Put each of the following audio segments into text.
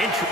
Intro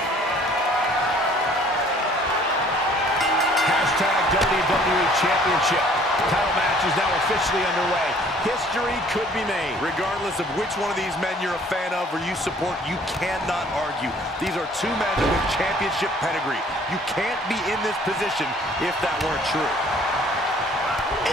Hashtag WWE Championship. Title match is now officially underway. History could be made. Regardless of which one of these men you're a fan of or you support, you cannot argue. These are two men with championship pedigree. You can't be in this position if that weren't true.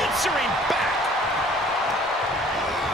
Answering back.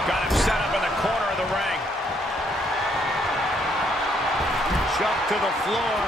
Got him set up in the corner of the ring. Chuck to the floor.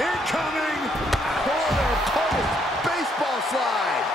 Incoming! Corner post baseball slide.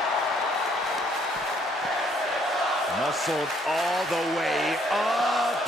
Muscled all the way up.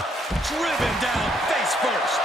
Driven down face first.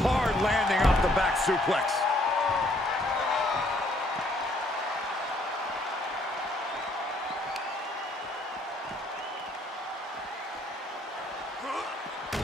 Hard landing off the back suplex.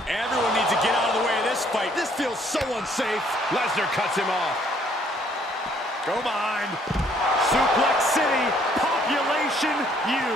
Everyone needs to get out of the way of this fight. This feels so unsafe. Lesnar cuts him off. Go behind. Suplex City, population U.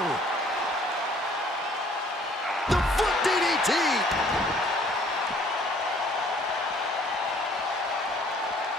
The foot DDT.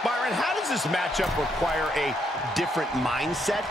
Byron, how does this matchup require a different mindset?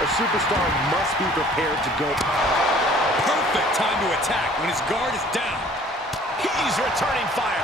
A superstar must be prepared to go. Perfect time to attack when his guard is down. He's returning fire.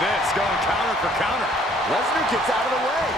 This, going counter for counter. Lesnar gets out of the way.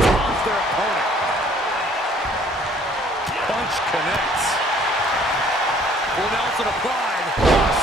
Taunts their opponent. Punch connects. Full Nelson applied.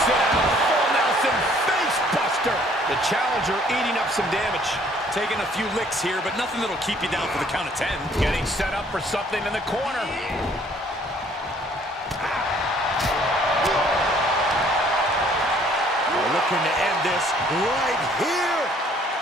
Sit out. Full Nelson face buster. The challenger eating up some damage. Taking a few licks here, but nothing that'll keep you down for the count of 10. Getting set up for something in the corner. Looking to end this. Right here.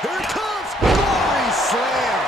Here it comes. Glory slam.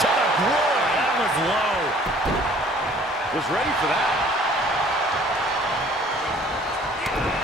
To the groin. That was low. Was ready for that.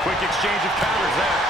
Quick exchange of counters there.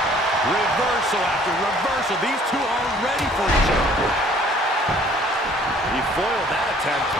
Reversal after reversal. These two are ready for each other. He foiled that attempt.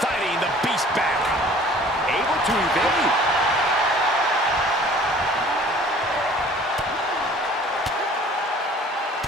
Fighting the beast back. Able to evade.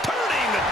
Turning the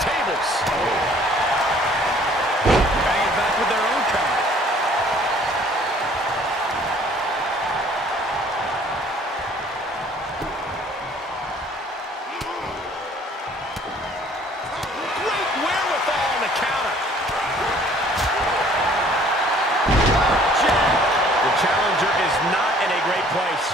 The challenger is not in a great place.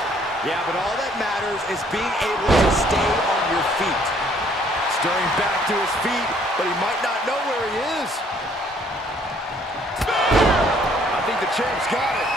Yeah, but all that matters is being able to stay on your feet. Stirring back to his feet, but he might not know where he is. I think the champ's got it.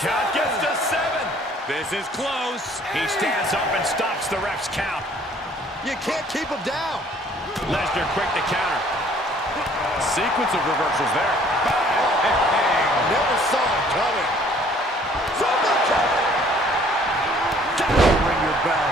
Count gets to seven. This is close. He stands up and stops the ref's count. You can't keep him down. Lesnar quick to counter. Sequence of reversals there. Never saw it coming. Ring your bell.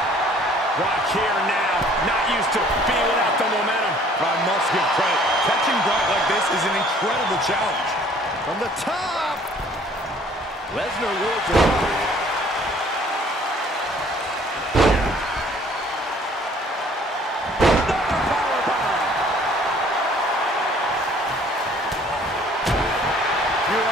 Brock here now, not used to being without the momentum. I must give credit. Catching Brock like this is an incredible challenge. From the top. Lesnar wields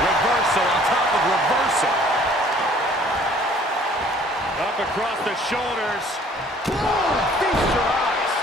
Reversal on top of reversal. Up across the shoulders. Boom! Feast your eyes.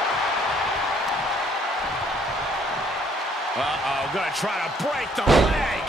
Uh-oh, gonna try to break the leg.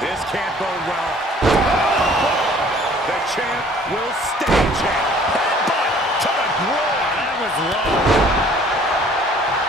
This can't bode well. Oh! The champ will stay champ. Headbutt to the groin. That was low.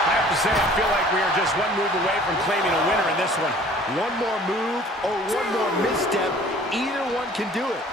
I have to say, I feel like we are just one move away from claiming a winner in this one. One more move or one more misstep, either one can do it.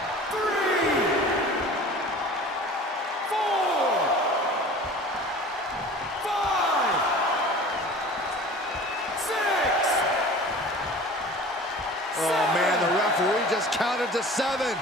Oh, man, the referee just counted to seven.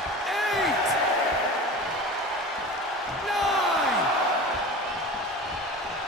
Eight. Nine.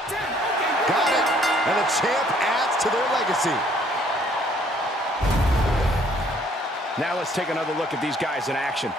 Ten. Okay. Got it. And the champ adds to their legacy. Now let's take another look at these guys in action.